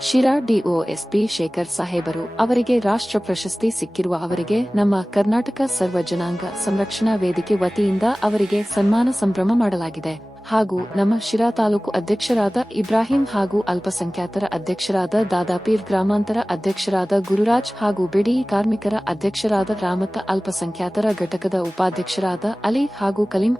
ಶಿರಾ ಡಿಒಎಸ್ಪಿ ಶೇಖರ್ ಸಾಹೇಬರು ಅವರಿಗೆ ರಾಷ್ಟ್ರ ಪ್ರಶಸ್ತಿ ಸಿಕ್ಕಿರುವ ಅವರಿಗೆ ನಮ್ಮ ಕರ್ನಾಟಕ ಸರ್ವ ಜನಾಂಗ ಸಂರಕ್ಷಣಾ ವೇದಿಕೆ ವತಿಯಿಂದ ಅವರಿಗೆ ಸನ್ಮಾನ ಸಂಭ್ರಮ ಮಾಡಲಾಗಿದೆ. ಹಾಗೂ ನಮ್ಮ ಶಿರಾ ತಾಲೂಕು ಅಧ್ಯಕ್ಷರಾದ ಇಬ್ರಾಹಿಂ ಹಾಗೂ ಅಲ್ಪಸಂಖ್ಯಾತರ ಅಧ್ಯಕ್ಷರಾದ ದಾದಾಪೀರ್ ಗ್ರಾಮಾಂತರ ಅಧ್ಯಕ್ಷರಾದ ಗುರುರಾಜ್ ಹಾಗೂ ಬಿಡಿ ಕಾರ್ಮಿಕರ ಅಧ್ಯಕ್ಷರಾದ ರಾಮತ ಅಲ್ಪಸಂಖ್ಯಾತರ ಘಟಕದ ಉಪಾಧ್ಯಕ್ಷರಾದ ಅಲಿ ಹಾಗೂ ಕಲೀಂ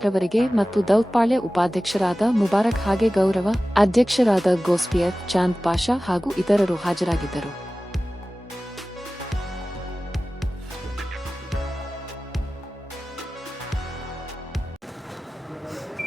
ರವರಿಗೆ ಮತ್ತು ದೌತ್ಪಾಳ್ಯ ಉಪಾಧ್ಯಕ್ಷರಾದ ಮುಬಾರಕ್ ಹಾಗೆ ಗೌರವ ಅಧ್ಯಕ್ಷರಾದ ಗೋಸ್ಪಿಯರ್ ಚಾಂದ್ ಪಾಷಾ ಹಾಗೂ ಇತರರು ಹಾಜರಾಗಿದ್ದರು.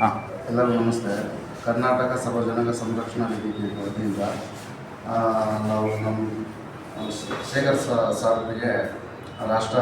ಹಾಂ. ಎಲ್ಲರಿಗೂ ನಮಸ್ತೆ. ಕರ್ನಾಟಕ ಸರ್ವಜನಾಂಗ ಸಂರಕ್ಷಣಾ ನಿಧಿ ವತಿಯಿಂದ ನಾವು ನಮ್ಮ ಶೇಖರ್ ಸಾರ್ಗೆ ರಾಷ್ಟ್ರ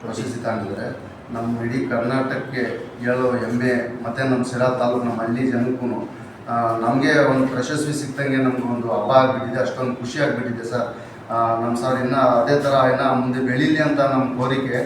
ಪ್ರಶಸ್ತಿ ತಗೊಂಡಿದ್ದಾರೆ ನಮ್ಮ ಇಡೀ ಕರ್ನಾಟಕಕ್ಕೆ ಹೇಳೋ ಹೆಮ್ಮೆ, ಮತ್ತು ನಮ್ಮ ಸಿರಾ ತಾಲೂಕು ನಮ್ಮ ಹಳ್ಳಿ ಜನಕ್ಕೂ ನಮಗೆ ಒಂದು ಪ್ರಶಸ್ತಿ ಸಿಕ್ತಂಗೆ ನಮ್ಗೆ ಒಂದು ಹಬ್ಬ ಆಗಿಬಿಟ್ಟಿದೆ, ಅಷ್ಟೊಂದು ಖುಷಿ ಆಗಿಬಿಟ್ಟಿದೆ ಸರ್. ನಮ್ಮ ಸರ್ ಇನ್ನು ಅದೇ ಥರ ಇನ್ನೂ ಮುಂದೆ ಬೆಳೀಲಿ ಅಂತ ನಮ್ಮ ಕೋರಿಕೆ.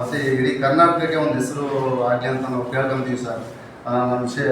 ಮತ್ತು ಇಡೀ ಕರ್ನಾಟಕಕ್ಕೆ ಒಂದು ಹೆಸರು ಆಗಲಿ ಅಂತ ನಾವು ಕೇಳ್ಕೊಂತೀವಿ ಸರ್. ನಮ್ಮ ಶೇ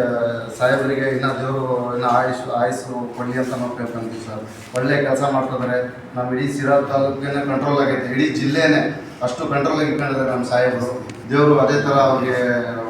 ಸಾಹೇಬರಿಗೆ ಇನ್ನೂ ದೇವರು ಇನ್ನೂ ಆಯುಷ್, ಆಯುಸ್ಸು ಕೊಡಿ ಅಂತ ನಾವು ಕೇಳ್ಕೊಂತೀವಿ ಸರ್. ಒಳ್ಳೆ ಕೆಲಸ ಮಾಡ್ತಿದ್ದಾರೆ ನಮ್ಮ ಇಡೀ ಸಿರಾ ತಾಲೂಕಿನ ಕಂಟ್ರೋಲ್ ಆಗೈತೆ. ಇಡೀ ಜಿಲ್ಲೆನೇ ಅಷ್ಟು ಕಂಟ್ರೋಲ್ ಇಟ್ಕೊಂಡಿದ್ದಾರೆ ನಮ್ಮ ಸಾಹೇಬರು. ದೇವರು ಅದೇ ಥರ ಅವ್ರಿಗೆ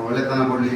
ಒಳ್ಳೆತನ ಕೊಡಲಿ.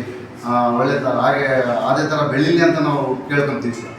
ಒಳ್ಳೆ ಥರ ಹಾಗೆ ಅದೇ ಥರ ಬೆಳೀಲಿ ಅಂತ ನಾವು ಕೇಳ್ಕೊಂತೀವಿ ಸರ್.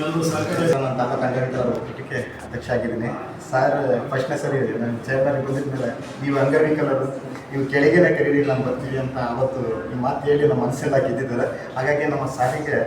ನಾನು ತಾಲೂಕು ಅಂಗವಿಕಲರ ಒಕ್ಕೂಟಕ್ಕೆ ಅಧ್ಯಕ್ಷ ಆಗಿದ್ದೀನಿ. ಸರ್ ಫಸ್ಟ್ನೇ ಸರಿ ನಾನು ಚೇರ್ಮನ್ ಬಂದಿದ ಮೇಲೆ ನೀವು ಅಂಗವಿಕಲರು, ನೀವು ಕೆಳಗೇನೆ ಕರೀರಿ ನಾನು ಬರ್ತೀವಿ ಅಂತ ಅವತ್ತು ಈ ಮಾತು ಹೇಳಿ ನಮ್ಮ ಮನಸ್ಸೆಲ್ಲ ಗೆದ್ದಿದ್ದಾರೆ. ಹಾಗಾಗಿ ನಮ್ಮ ಸಾರಿಗೆ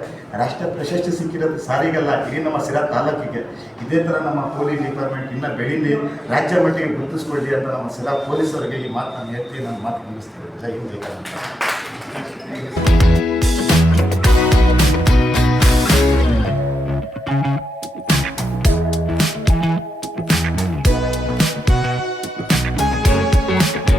ರಾಷ್ಟ್ರ ಪ್ರಶಸ್ತಿ ಸಿಕ್ಕಿರೋದು ಸಾರಿಗೆಲ್ಲ ಇಡೀ ನಮ್ಮ ಸಿರಾ ತಾಲೂಕಿಗೆ ಇದೇ ಥರ ನಮ್ಮ ಪೊಲೀಸ್ ಡಿಪಾರ್ಟ್ಮೆಂಟ್ ಇನ್ನೂ ಬೆಳೀಲಿ, ರಾಜ್ಯ ಮಟ್ಟಿಗೆ ಗುರುತಿಸ್ಕೊಳ್ಳಿ ಅಂತ ನಮ್ಮ ಸಿರಾ ಪೊಲೀಸರಿಗೆ ಈ ಮಾತು ನಾನು ಹೇಳ್ತೀನಿ ನನ್ನ ಮಾತು ಮುಗಿಸ್ತೀನಿ. ಜೈ ಹಿಂದ್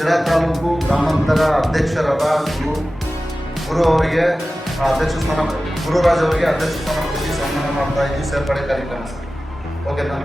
ಸಿರಾ ತಾಲೂಕು ಗ್ರಾಮಾಂತರ ಅಧ್ಯಕ್ಷರಾದ ಗುರು ಗುರು ಅವರಿಗೆ ಆ, ಅಧ್ಯಕ್ಷ ಸ್ಥಾನ ಗುರುರಾಜ್ ಅವರಿಗೆ ಅಧ್ಯಕ್ಷ ಸ್ಥಾನ ಕೊಟ್ಟು ಸನ್ಮಾನ ಮಾಡ್ತಾ ಇದ್ದೀವಿ ಸೇರ್ಪಡೆ ಕಾರ್ಯಕ್ರಮ ಸರ್ ಓಕೆನಾ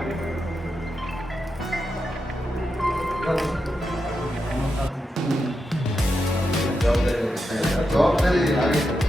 ಜವಾಬ್ದಾರಿ ಹಾಗೆ ಕ್ವಶನ್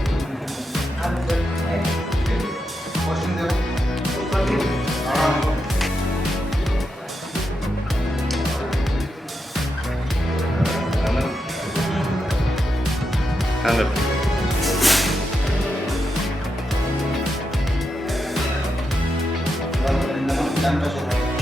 ಹಂಗೆ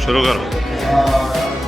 ಶುರು ಕರು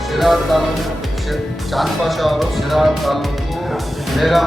ಶಿರಾ ತಾಲೂಕು ಶೆ- ಚಾಂದ್ ಪಾಷಾ ಅವರು ಶಿರಾ ತಾಲೂಕು ಬೇಗಂ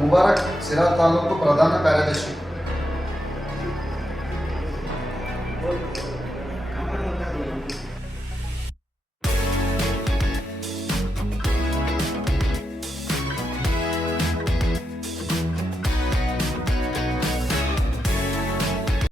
ಮುಬಾರಕ್ ಶಿರಾ ತಾಲೂಕು ಪ್ರಧಾನ ಕಾರ್ಯದರ್ಶಿ